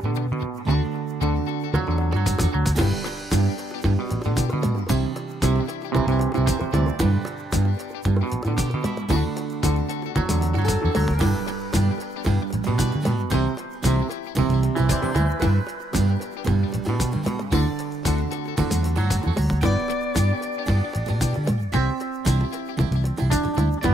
Bye.